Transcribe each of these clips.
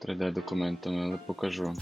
3D-документами, але покажу.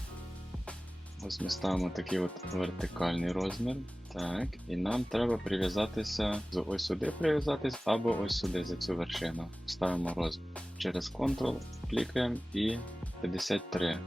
Ось ми ставимо такий от вертикальний розмір. Так, і нам треба прив'язатися ось сюди прив'язатись або ось сюди за цю вершину. Ставимо розмір. Через Ctrl клікаємо і 53.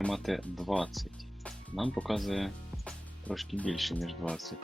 Мати 20. Нам показує трошки більше, ніж 20.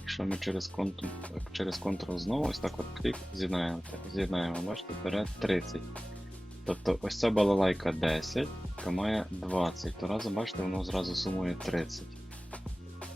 Якщо ми через Ctrl, через знову ось так от клік з'єднаємо, з'єднаємо, бачите, бере 30. Тобто ось ця балалайка 10, яка має 20, то разом, бачите, воно зразу сумує 30.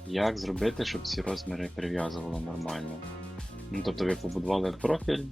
Як зробити, щоб ці розміри прив'язувало нормально? Ну, тобто ви побудували профіль,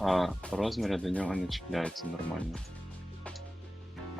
а розміри до нього не чіпляються нормально.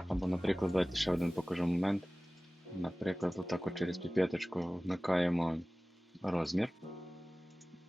Або, наприклад, давайте ще один покажу момент. Наприклад, отак от через піпеточку вмикаємо розмір.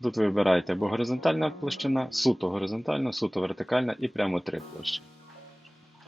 Тут ви вибираєте або горизонтальна площина, суто горизонтальна, суто вертикальна і прямо три площі.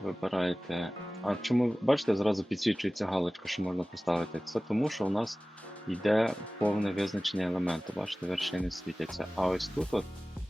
Вибираєте. А чому, бачите, зразу підсвічується галочка, що можна поставити? Це тому, що у нас йде повне визначення елементу. Бачите, вершини світяться. А ось тут, от,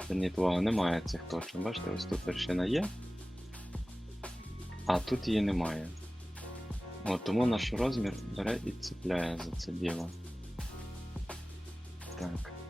зверніть увагу, немає цих точок. Бачите, ось тут вершина є, а тут її немає. От, тому наш розмір бере і цепляє за це діло. Так.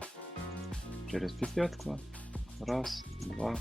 Через піпетку. Раз, два.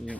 І.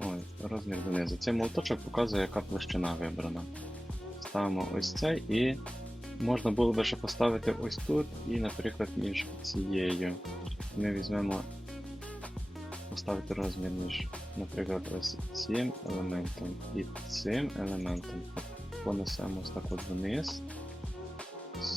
Ой, розмір донизу. Цей молоточок показує, яка площина вибрана. Ставимо ось цей і можна було би ще поставити ось тут і, наприклад, між цією. Ми візьмемо поставити розмір між, наприклад, ось цим елементом і цим елементом. Понесемо ось так от вниз.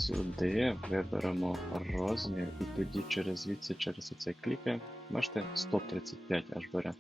Сюди виберемо розмір і тоді через звідси через оцей клікаємо. Бачите, 135 аж бере.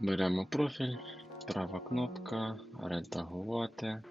Беремо профіль, права кнопка, редагувати.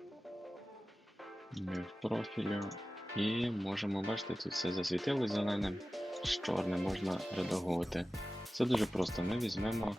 Ми в профілю. І можемо, бачите, тут все засвітилось зеленим, з чорним можна редагувати. Це дуже просто. Ми візьмемо.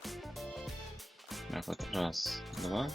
Так от, раз, два,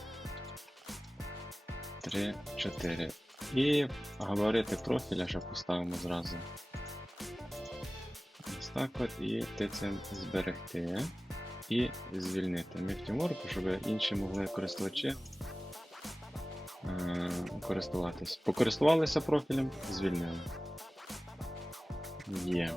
три, чотири. І габарити профіля ще поставимо зразу. Ось так от і тицем зберегти і звільнити. В щоб інші могли користувачі е, користуватись. Покористувалися профілем, звільнили. Є.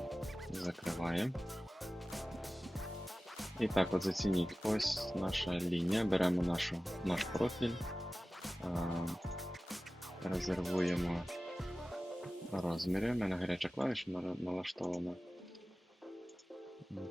Закриваємо. І так, от зацініть, ось наша лінія. Беремо нашу, наш профіль. Е, резервуємо розміри. У мене гаряча клавіша на- налаштована.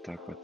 Так от.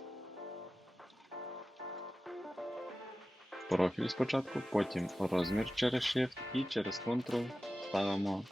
Профіль спочатку, потім розмір через Shift і через Ctrl ставимо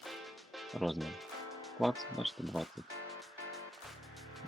розмір. Клац, бачите, 20.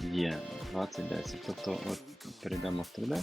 Є 20-10. Тобто от перейдемо в 3D.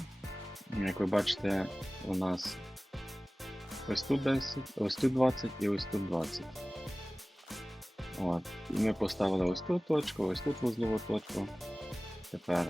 Як ви бачите, у нас ось тут 10, ось тут 20 і ось тут 20. От. І ми поставили ось тут точку, ось тут вузлову точку. Тепер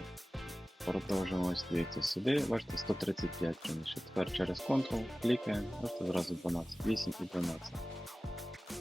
продовжуємо ось дивіться сюди. Бачите, 135 раніше. Тепер через Ctrl клікаємо, бачите, зразу 12, 8 і 12.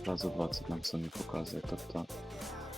Зразу 20 нам самі показує. Тобто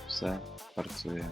все працює.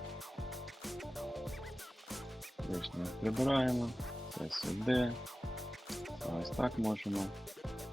Прибираємо, це сюди. Ось так можемо.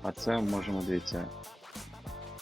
А це можемо, дивіться,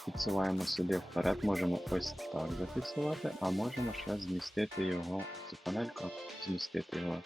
фіксуваємо сюди вперед, можемо ось так зафіксувати, а можемо ще змістити його, цю панельку, змістити його.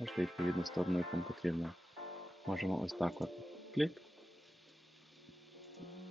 Бачите, відповідно сторону, яку потрібно. Можемо ось так от клік.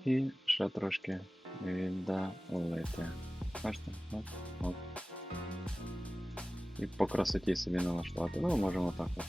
І ще трошки віддалити. Bачите? От, от. І по красоті собі налаштувати. Ну, можемо так от.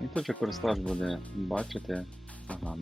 І тут же користувач буде бачити. Ага.